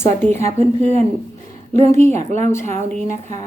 สวัสดีค่ะเพื่อนๆ เรื่องที่อยากเล่าเช้านี้นะคะ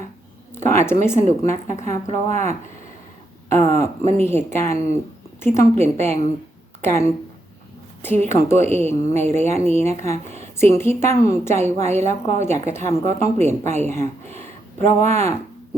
ก็อาจจะไม่สนุกนักนะคะ เพราะว่าเอ่อมันมีเหตุการณ์ที่ต้องเปลี่ยนแปลงการชีวิตของตัวเองในระยะนี้นะคะ สิ่งที่ตั้งใจไว้แล้วก็อยากจะทำก็ต้องเปลี่ยนไปค่ะ เพราะว่า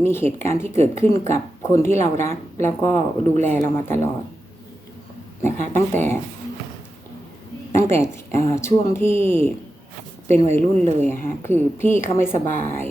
มีเหตุการณ์ที่เกิดขึ้นกับคนที่เรารัก แล้วก็ดูแลเรามาตลอดนะคะ ตั้งแต่ตั้งแต่ช่วงที่ เป็นวัยรุ่นเลยอะฮะคือพี่เขาไม่สบาย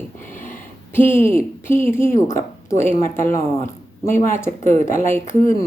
พี่พี่ที่อยู่กับตัวเองมาตลอด ไม่ว่าจะเกิดอะไรขึ้น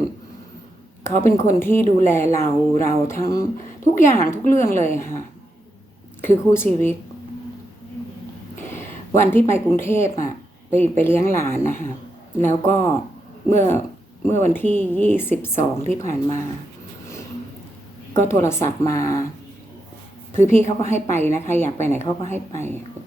เขาเป็นคนที่ดูแลเราเราทั้งทุกอย่างทุกเรื่องเลยค่ะ คือคู่ชีวิต วันที่ไปกรุงเทพอะ ไปไปเลี้ยงหลานนะคะแล้วก็เมื่อเมื่อวันที่ยี่สิบสองที่ผ่านมา ก็โทรศัพท์มา คือพี่เขาก็ให้ไปนะคะอยากไปไหนเขาก็ให้ไป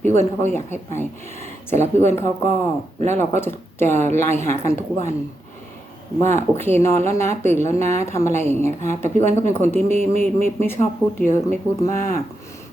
พี่อ้วนเขาก็อยากให้ไป เสร็จแล้วพี่อ้วนเขาก็แล้วเราก็จะจะไลน์หากันทุกวัน ว่าโอเคนอนแล้วนะตื่นแล้วนะทำอะไรอย่างเงี้ยค่ะแต่พี่อ้วนก็เป็นคนที่ไม่ไม่ไม่ไม่ชอบพูดเยอะไม่พูดมาก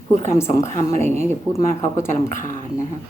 พูดคำสองคำอะไรเงี้ยอย่าพูดมากเขาก็จะลำคาญนะคะ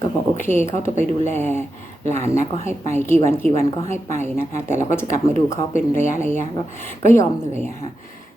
ก็บอกโอเคเขาจะไปดูแลหลานนะก็ให้ไปกี่วันกี่วันก็ให้ไปนะคะ แต่เราก็จะกลับมาดูเขาเป็นระยะระยะก็ก็ยอมเหนื่อยอะค่ะ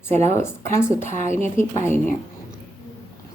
เสร็จแล้วครั้งสุดท้ายเนี่ยที่ไปเนี่ย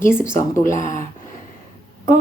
ยี่สิบสองตุลา ก็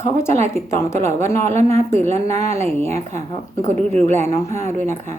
เขาก็จะไลน์ติดต่อมาตลอดว่านอนแล้วนะตื่นแล้วนะอะไรอย่างเงี้ยค่ะเขาเป็นคนดูดูแลน้องห้าด้วยนะคะ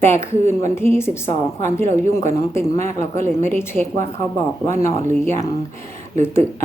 แต่คืนวันที่22ความที่เรายุ่งกับน้องตินมาก เราก็เลยไม่ได้เช็คว่าเขาบอกว่านอนหรือยัง หรือตื่นอ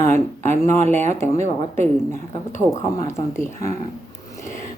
นอนแล้วแต่ไม่บอกว่าตื่นนะคะเขาก็โทรเข้ามาตอนตีห้า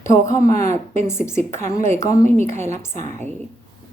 โทรเข้ามาเป็นสิบสิบครั้งเลยก็ไม่มีใครรับสาย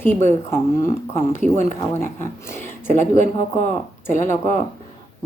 ที่เบอร์ของของพี่อ้วนเขานะคะ เสร็จแล้วพี่อ้วนเขาก็เสร็จแล้วเราก็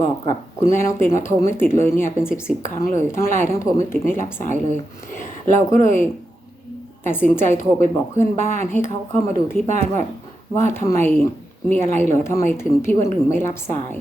บอกกับคุณแม่น้องตินว่าโทรไม่ติดเลยเนี่ยเป็นสิบสิบครั้งเลย ทั้งไลน์ทั้งโทรไม่ติดไม่รับสายเลย เราก็เลยตัดสินใจโทรไปบอกเพื่อนบ้านให้เขาเข้ามาดูที่บ้านว่า ว่าทำไมมีอะไรเหรอทำไมถึงพี่อ้วนถึงไม่รับสาย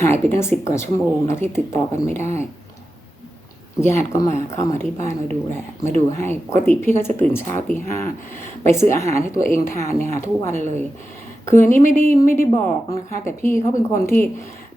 หายไปตั้งสิบกว่าชั่วโมงแล้วที่ติดต่อกันไม่ได้ ญาติก็มาเข้ามาที่บ้านมาดูแลมาดูให้ปกติพี่ก็จะตื่นเช้าตีห้าไปซื้ออาหารให้ตัวเองทานเนี่ยค่ะทุกวันเลย คือนนี้ไม่ได้ไม่ได้บอกนะคะ แต่พี่เขาเป็นคนที่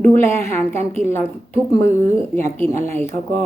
ดูแลอาหารการกินเราทุกมื้ออยากกินอะไรเขาก็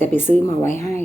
จะไปซื้อมาไว้ให้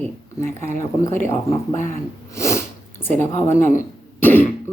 นะคะ เราก็ไม่ค่อยได้ออกนอกบ้าน เสร็จแล้วพอวันนั้น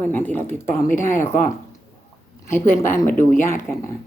วันนั้นที่เราติดต่อไม่ได้เราก็ ให้เพื่อนบ้านมาดูญาติกันนะ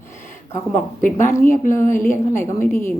เขาก็บอกปิดบ้านเงียบเลย เรียกเท่าไหร่ก็ไม่ได้ยิน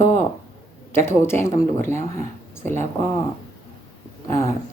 ก็จะโทรแจ้งตำรวจแล้วค่ะ เสร็จแล้วก็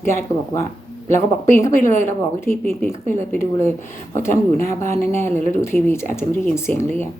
ญาติก็บอกว่า เราก็บอกปีนเข้าไปเลยเราบอกวิธีปีนปีนเข้าไปเลยไปดูเลย เพราะต้องอยู่หน้าบ้านแน่ๆเลยแล้วดูทีวีอาจจะไม่ได้ยินเสียงเรียก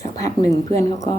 สักพักหนึ่งเพื่อนเขาก็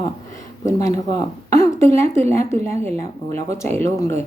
เพื่อนบ้านเขาก็อ้าวตื่นแล้วตื่นแล้วตื่นแล้วเห็นแล้วโอ้เราก็ใจโล่งเลย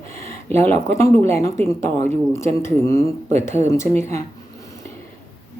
แล้วเราก็ต้องดูแลน้องตินต่ออยู่จนถึงเปิดเทอมใช่ไหมคะ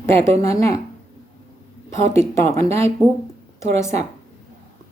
แต่ตอนนั้นน่ะ พอติดต่อกันได้ปุ๊บโทรศัพท์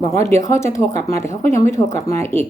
บอกว่าเดี๋ยวเขาจะโทรกลับมาแต่เขาก็ยังไม่โทรกลับมาอีก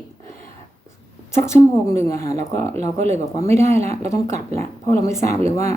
สักชั่วโมงหนึ่งอะค่ะเราก็เราก็เลยบอกว่าไม่ได้ละ เราต้องกลับละ เพราะเราไม่ทราบเลยว่า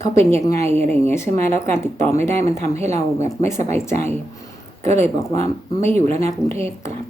เขาเป็นยังไงอะไรอย่างเงี้ยใช่ไหมแล้วการติดต่อไม่ได้มันทำให้เราแบบไม่สบายใจ ก็เลยบอกว่าไม่อยู่แล้วนะกรุงเทพกลับ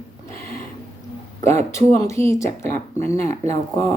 ช่วงที่จะกลับนั้นน่ะเราก็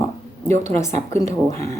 ยกโทรศัพท์ขึ้นโทรหา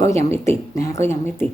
ก็ยังไม่ติดนะคะก็ยังไม่ติด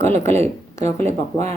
ก็เราก็เลยเราก็เลยบอกว่า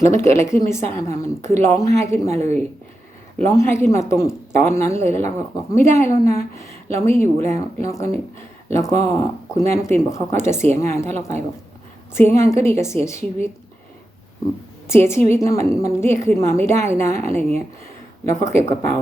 แล้วมันเกิดอะไรขึ้นไม่ทราบค่ะมันคือร้องไห้ขึ้นมาเลย ร้องไห้ขึ้นมาตรงตอนนั้นเลยแล้วเราก็บอกไม่ได้แล้วนะ เราไม่อยู่แล้วแล้วก็นี่แล้วก็คุณแม่น้องตินบอกเขาก็จะเสียงานถ้าเราไปบอก เสียงานก็ดีกับเสียชีวิต เสียชีวิตนะมันมันเรียกคืนมาไม่ได้นะ อะไรเงี้ยแล้วก็เก็บกระเป๋า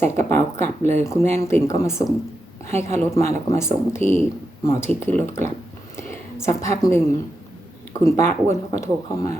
จัดกระเป๋ากลับเลย คุณแม่น้องตินก็มาส่งให้ค่ารถมาแล้วก็มาส่งที่หมอชิดขึ้นรถกลับ สักพักหนึ่งคุณป้าอ้วนเขาก็โทรเข้ามา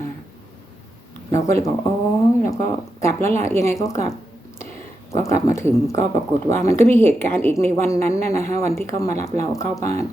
เราก็เลยบอกโอ้ยเราก็กลับแล้วล่ะยังไงก็กลับ ก็กลับมาถึงก็ปรากฏว่ามันก็มีเหตุการณ์อีกในวันนั้นนะนะคะวันที่เขามารับเราเข้าบ้าน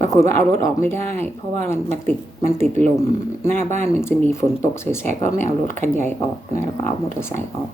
ปรากฏว่าเอารถออกไม่ได้ เพราะว่ามันมันติดมันติดลมหน้าบ้านมันจะมีฝนตกเฉยๆก็ไม่เอารถคันใหญ่ออกนะแล้วก็เอามอเตอร์ไซค์ออก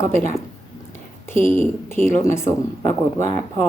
ก็ไปรับที่ที่รถมาส่ง ปรากฏว่าพอ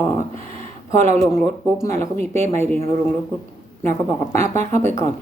พอเราลงรถปุ๊บมาเราก็มีเป้ใบเดียวเราลงรถปุ๊บเราก็บอกกับป้าป้าเข้าไปก่อน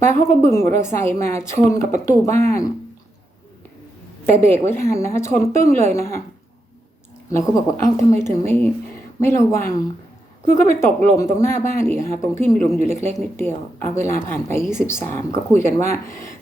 ป้าเขาก็บึงมอเตอร์ไซค์มาชนกับประตูบ้าน แต่เบรกไว้ทันนะคะ ชนตึ้งเลยนะคะเราก็บอกว่าเอ้าทำไมถึงไม่ไม่ระวัง คือก็ไปตกหลมตรงหน้าบ้านอีกค่ะตรงที่มีหลุมอยู่เล็ก ๆ นิดเดียว เอาเวลาผ่านไป 23 ก็คุยกันว่า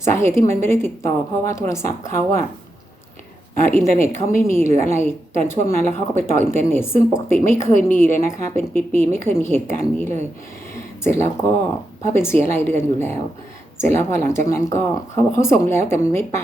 สาเหตุที่มันไม่ได้ติดต่อ เพราะว่าโทรศัพท์เขาอะอ่าอินเทอร์เน็ตเขาไม่มีหรืออะไรตอนช่วงนั้นแล้วเขาก็ไปต่ออินเทอร์เน็ต ซึ่งปกติไม่เคยมีเลยนะคะ เป็นปีๆไม่เคยมีเหตุการณ์นี้เลย เสร็จแล้วก็พราะเป็นเสียรายเดือนอยู่แล้ว เสร็จแล้วพอหลังจากนั้นก็เขาบอกเขาส่งแล้วแต่มันไม่ไป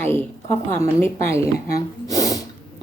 ข้อความมันไม่ไปนะคะ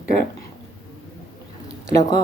ก็แล้วก็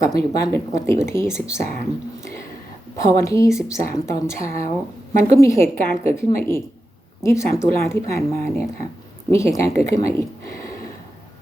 กลับมาอยู่บ้านเป็นปกติวันที่สิบสามพอวันที่สิบสามตอนเช้า มันก็มีเหตุการณ์เกิดขึ้นมาอีกยี่สามตุลาที่ผ่านมาเนี่ยค่ะ มีเหตุการณ์เกิดขึ้นมาอีก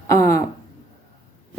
เอ่อ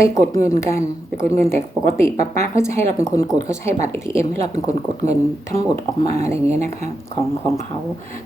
ไปกดเงินกัน ไปกดเงินแต่ปกติป้าป้าเขาจะให้เราเป็นคนกดเขาจะให้บัตร ATM ให้เราเป็นคนกดเงินทั้งหมดออกมาอะไรเงี้ยนะคะของของเขา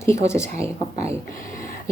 ที่เขาจะใช้เข้าไป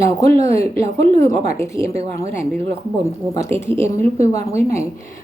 เราก็เลยเราก็ลืมเอาบัตร ATM ไปวางไว้ไหนไม่รู้เราก็บ่นโอ้บัตร ATM ไม่รู้ไปวางไว้ไหน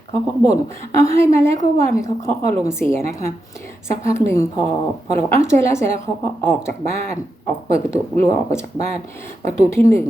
เขาก็บ่นเอาให้มาแล้วก็วางเขาเขาก็ลงเสียนะคะ สักพักหนึ่งพอพอเราอ้าวเจอแล้วเสร็จแล้วเขาก็ออกจากบ้าน ออกเปิดประตูรั้วออกไปจากบ้าน ประตูที่หนึ่ง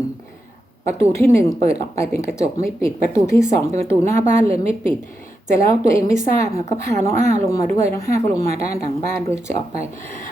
ประตูที่หนึ่งเปิดออกไปเป็นกระจกไม่ปิด ประตูที่สองเป็นประตูหน้าบ้านเลยไม่ปิดเสร็จแล้วตัวเองไม่ทราบค่ะก็พาน้องอ้าลงมาด้วยน้องห้าก็ลงมาด้านหลังบ้านด้วยจะออกไป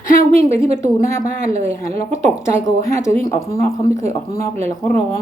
ห้าวิ่งไปที่ประตูหน้าบ้านเลยค่ะแล้วเราก็ตกใจกลัวห้าจะวิ่งออกข้างนอกเขาไม่เคยออกข้างนอกเลยเราก็ร้อง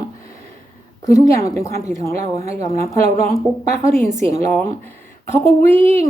คือทุกอย่างมันเป็นความผิดของเราค่ะยอมรับพอเราร้องปุ๊บป้าเขาได้ยินเสียงร้องเขาก็วิ่ง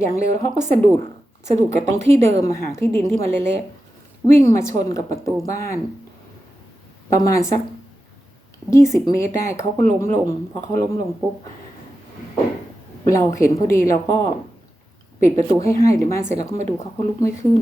อย่างเร็วแล้วเขาก็สะดุดสะดุดกับตรงที่เดิมอะค่ะที่ดินที่มันเละๆวิ่งมาชนกับประตูบ้าน ประมาณสัก ยี่สิบเมตรได้เขาก็ล้มลงพอเขาล้มลงปุ๊บเราเห็นพอดีเราก็ปิดประตูให้ให้ในบ้านเสร็จแล้วก็มาดูเขาก็ลุกไม่ขึ้น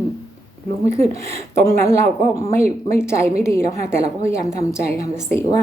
ลุกไม่ขึ้น ตรงนั้นเราก็ไม่ไม่ใจไม่ดีแล้วค่ะแต่เราก็พยายามทำใจทำสติว่า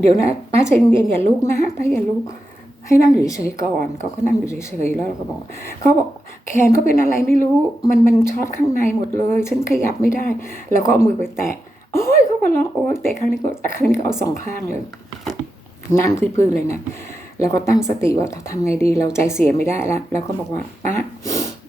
เดี๋ยวนะป้าใจเย็นอย่าลุกนะป้าอย่าลุกให้นั่งอยู่เฉยก่อนเขาก็นั่งอยู่เฉยๆแล้วเราก็บอกเขาบอกแขนเขาเป็นอะไรไม่รู้ มันมันช็อตข้างในหมดเลย ฉันขยับไม่ได้ แล้วก็เอามือไปแตะ โอ้ยเขาก็ร้องโอ้ยแต่ครั้งนี้ก็แต่ครั้งนี้ก็เอาสองข้างเลย นั่งพื้นๆเลยนะแล้วก็ตั้งสติว่าทำไงดีเราใจเสียไม่ได้ละแล้วก็บอกว่าป้า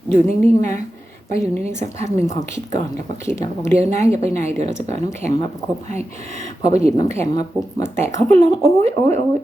อยู่นิ่งๆนะป้าอยู่นิ่งๆสักพักหนึ่งขอคิดก่อนแล้วก็คิดแล้วก็บอกเดี๋ยวนะอย่าไปไหนเดี๋ยวเราจะไปเอาน้ำแข็งมาประคบให้ พอไปหยิบน้ำแข็งมาปุ๊บมาแตะเขาก็ร้องโอ๊ยโอ๊ยโอ๊ย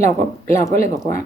เราก็เราก็เลยบอกว่า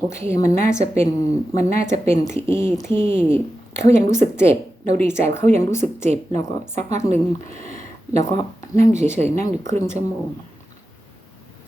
โอเค มันน่าจะเป็นมันน่าจะเป็นที่ที่เขายังรู้สึกเจ็บ เราดีใจเขายังรู้สึกเจ็บ เราก็สักพักหนึ่งเราก็นั่งเฉยๆนั่งอยู่ครึ่งชั่วโมง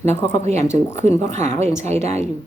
แล้วเขาก็พยายามจะลุกขึ้นเพราะขาเขายังใช้ได้อยู่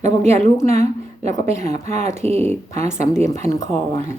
แล้วบอกอย่าลุกนะเราก็ไปหาผ้าที่ผ้าสามเหลี่ยมพันคออะค่ะ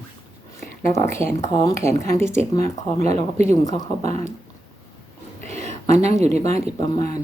แล้วก็เอาแขนคล้องแขนข้างที่เจ็บมากคล้อง แล้วเราก็พยุงเขาเข้าบ้านมานั่งอยู่ในบ้านอีกประมาณ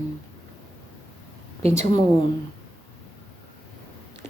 เป็นชั่วโมง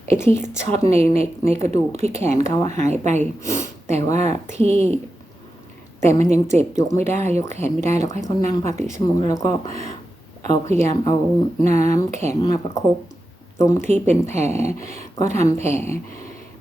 ไอ้ที่ช็อตในในในกระดูกที่แขนเขาหายไป แต่ว่าที่แต่มันยังเจ็บยกไม่ได้ยกแขนไม่ได้เราให้เขานั่งพักอีกชั่วโมงแล้วก็เอาพยายามเอาน้ำแข็งมาประคบตรงที่เป็นแผลก็ทำแผล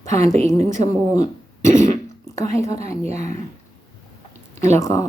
ผ่านไปอีกหนึ่งชั่วโมง ก็ให้เขาทานยา แล้วก็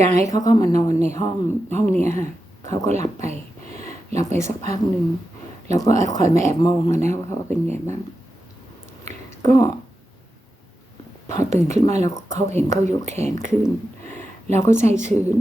ย้ายเขาเข้ามานอนในห้องห้องนี้ค่ะเขาก็หลับไปหลับไปสักพักหนึ่งเราก็คอยมาแอบมองนะว่าเขาเป็นไงบ้าง ก็ พอตื่นขึ้นมาแล้วเขาเห็นเขายกแขนขึ้น เราก็ใจชื้น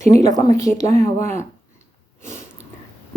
ทีนี้เราก็มาคิดแล้วว่า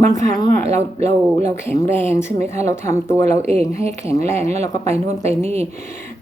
บางครั้งอะเราเราเราแข็งแรงใช่ไหมคะ เราทำตัวเราเองให้แข็งแรงแล้วเราก็ไปโน่นไปนี่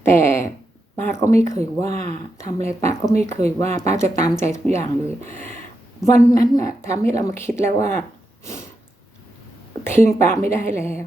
แต่ป้าก็ไม่เคยว่าทำอะไรป้าก็ไม่เคยว่า ป้าจะตามใจทุกอย่างเลย วันนั้นน่ะทำให้เรามาคิดแล้วว่า ทิ้งป้าไม่ได้แล้ว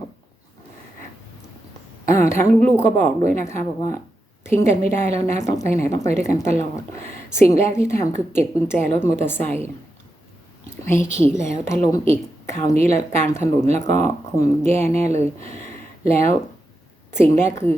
อ่า ทั้งลูกๆก็บอกด้วยนะคะ บอกว่า ทิ้งกันไม่ได้แล้วนะ ต้องไปไหนต้องไปด้วยกันตลอด สิ่งแรกที่ทำคือเก็บกุญแจรถมอเตอร์ไซค์ไม่ให้ขี่แล้วถ้าล้มอีกคราวนี้แล้วกลางถนนแล้วก็คงแย่แน่เลย แล้วสิ่งแรกคือ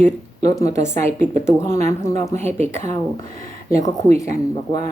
ยึดรถมอเตอร์ไซค์ปิดประตูห้องน้ำข้างนอกไม่ให้ไปเข้า แล้วก็คุยกันบอกว่า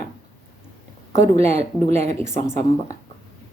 ก็ดูแลดูแลกันอีกสองสามวัน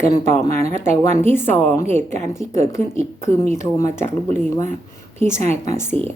กันต่อมานะคะ แต่วันที่สองเหตุการณ์ที่เกิดขึ้นอีกคือมีโทรมาจากลบบุรีว่า พี่ชายป้าเสีย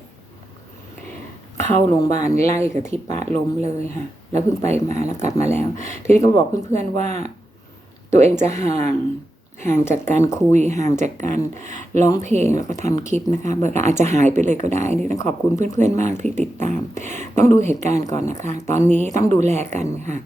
เข้าโรงพยาบาลไล่กับที่ป้าล้มเลยค่ะ แล้วเพิ่งไปมาแล้วกลับมาแล้ว ทีนี้ก็บอกเพื่อนๆว่า ตัวเองจะห่างห่างจากการคุยห่างจากการร้องเพลงแล้วก็ทำคลิปนะคะเบอร์อาจจะหายไปเลยก็ได้นี่ต้องขอบคุณเพื่อนๆมากที่ติดตาม ต้องดูเหตุการณ์ก่อนนะคะ ตอนนี้ต้องดูแลกันค่ะ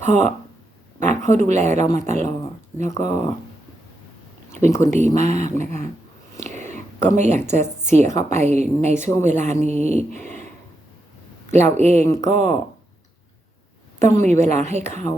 เพราะป้าเขาดูแลเรามาตลอด แล้วก็เป็นคนดีมากนะคะ ก็ไม่อยากจะเสียเข้าไปในช่วงเวลานี้ เราเองก็ต้องมีเวลาให้เขา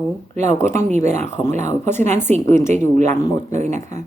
เราก็ต้องมีเวลาของเรา เพราะฉะนั้นสิ่งอื่นจะอยู่หลังหมดเลยนะคะ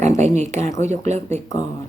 การไปอเมริกาก็ยกเลิกไปก่อน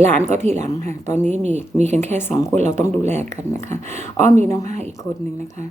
หลานก็ทีหลังค่ะ ตอนนี้มีมีกันแค่สองคนเราต้องดูแลกันนะคะ อ้อมีน้องห้าอีกคนหนึ่งนะคะ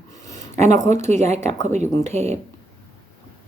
อนาคตคือย้ายกลับเข้าไปอยู่กรุงเทพ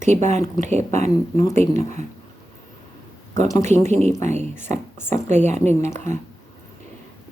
ที่บ้านกรุงเทพบ้านน้องตินนะคะ ก็ต้องทิ้งที่นี่ไปสักสักระยะหนึ่งนะคะ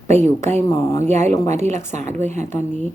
ไปอยู่ใกล้หมอย้ายโรงพยาบาลที่รักษาด้วยค่ะตอนนี้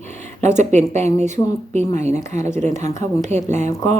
เราจะเปลี่ยนแปลงในช่วงปีใหม่นะคะ เราจะเดินทางเข้ากรุงเทพแล้วก็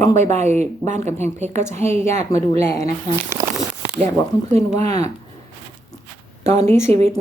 ต้องบายบายบ้านกำแพงเพชรก็จะให้ญาติมาดูแลนะคะอยากบอกเพื่อนๆว่า ตอนนี้ชีวิต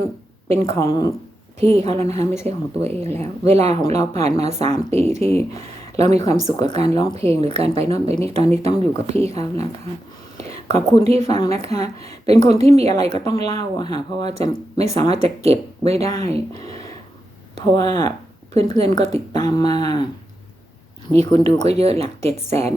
เป็นของพี่เขาแล้วนะคะไม่ใช่ของตัวเองแล้ว เวลาของเราผ่านมาสามปีที่เรามีความสุขกับการร้องเพลงหรือการไปโน่นไปนี่ตอนนี้ต้องอยู่กับพี่เขานะคะ ขอบคุณที่ฟังนะคะ เป็นคนที่มีอะไรก็ต้องเล่าอะค่ะ เพราะว่าจะไม่สามารถจะเก็บไว้ได้ เพราะว่าเพื่อนๆก็ติดตามมา มีคนดูก็เยอะหลักเจ็ดแสน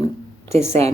เจ็ดแสน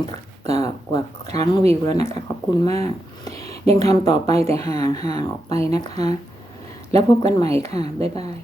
กว่าครั้งวิวแล้วนะคะ ขอบคุณมาก ยังทำต่อไปแต่ห่างห่างออกไปนะคะ แล้วพบกันใหม่ค่ะ บ๊ายบาย